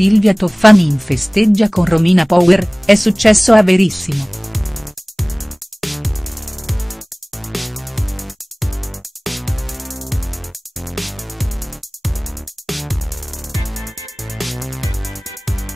Silvia Toffanin festeggia con Romina Power, è successo a Verissimo.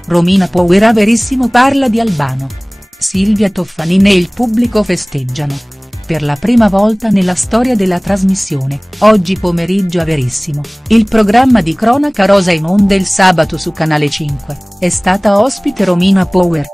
Romina Power a Verissimo parla di Albano. Silvia Toffanin e il pubblico festeggiano. Per la prima volta nella storia della trasmissione, oggi pomeriggio a Verissimo, il programma di cronaca rosa in onda il sabato su Canale 5, è stata ospite Romina Power.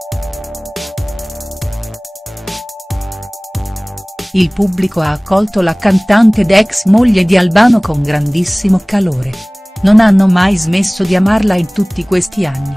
Il pubblico ha accolto la cantante ed ex moglie di Albano con grandissimo calore. Non hanno mai smesso di amarla in tutti questi anni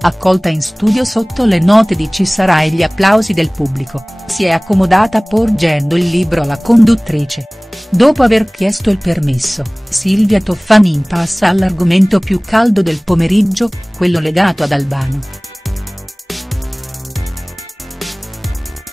accolta in studio sotto le note di Ci sarà e gli applausi del pubblico, si è accomodata porgendo il libro alla conduttrice. Dopo aver chiesto il permesso, Silvia Toffanin passa all'argomento più caldo del pomeriggio, quello legato ad Albano.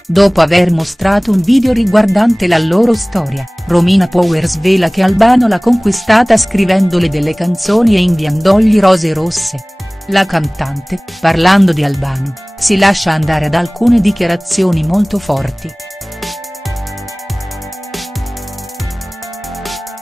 Dopo aver mostrato un video riguardante la loro storia, Romina Power svela che Albano l'ha conquistata scrivendole delle canzoni e inviandogli rose rosse. La cantante, parlando di Albano, si lascia andare ad alcune dichiarazioni molto forti.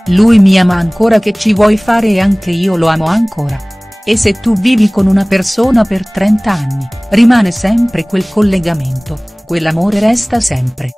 Lui mi ama ancora che ci vuoi fare e anche io lo amo ancora. E se tu vivi con una persona per 30 anni, rimane sempre quel collegamento, quell'amore resta sempre.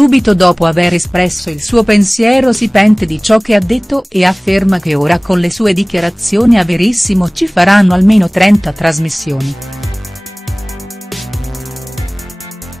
Subito dopo aver espresso il suo pensiero si pente di ciò che ha detto e afferma che ora con le sue dichiarazioni a Verissimo ci faranno almeno 30 trasmissioni.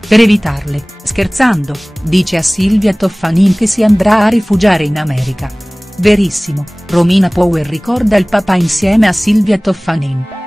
Per evitarle, scherzando, dice a Silvia Toffanin che si andrà a rifugiare in America. Verissimo, Romina Power ricorda il papà insieme a Silvia Toffanin.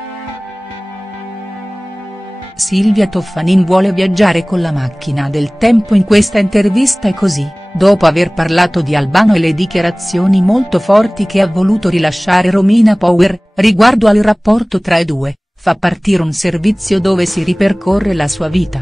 Silvia Toffanin vuole viaggiare con la macchina del tempo in questa intervista e così, dopo aver parlato di Albano e le dichiarazioni molto forti che ha voluto rilasciare Romina Power, riguardo al rapporto tra i due, fa partire un servizio dove si ripercorre la sua vita.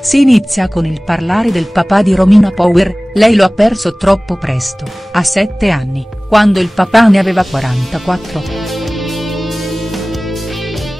Si inizia con il parlare del papà di Romina Power, lei lo ha perso troppo presto, a 7 anni, quando il papà ne aveva 44.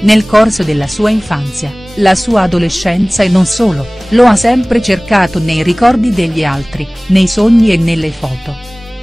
Nel corso della sua infanzia, la sua adolescenza e non solo, lo ha sempre cercato nei ricordi degli altri, nei sogni e nelle foto.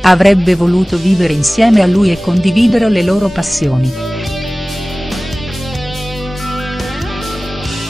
Avrebbe voluto vivere insieme a lui e condividere le loro passioni.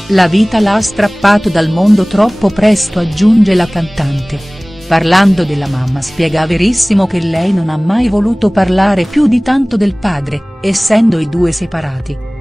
La vita l'ha strappato dal mondo troppo presto aggiunge la cantante. Parlando della mamma spiega Verissimo che lei non ha mai voluto parlare più di tanto del padre, essendo i due separati.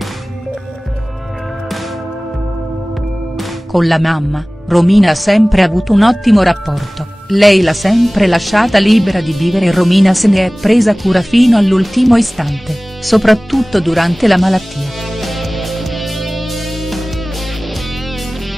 Con la mamma, Romina ha sempre avuto un ottimo rapporto, lei l'ha sempre lasciata libera di vivere e Romina se ne è presa cura fino all'ultimo istante, soprattutto durante la malattia.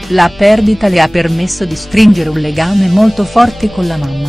La perdita le ha permesso di stringere un legame molto forte con la mamma.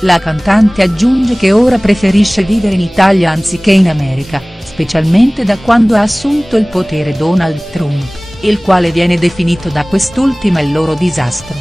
La cantante aggiunge che ora preferisce vivere in Italia anziché in America, specialmente da quando ha assunto il potere Donald Trump, il quale viene definito da quest'ultima il loro disastro.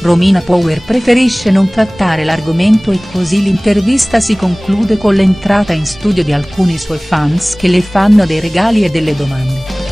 Romina Power preferisce non trattare l'argomento e così l'intervista si conclude con l'entrata in studio di alcuni suoi fans che le fanno dei regali e delle domande.